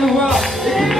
the world.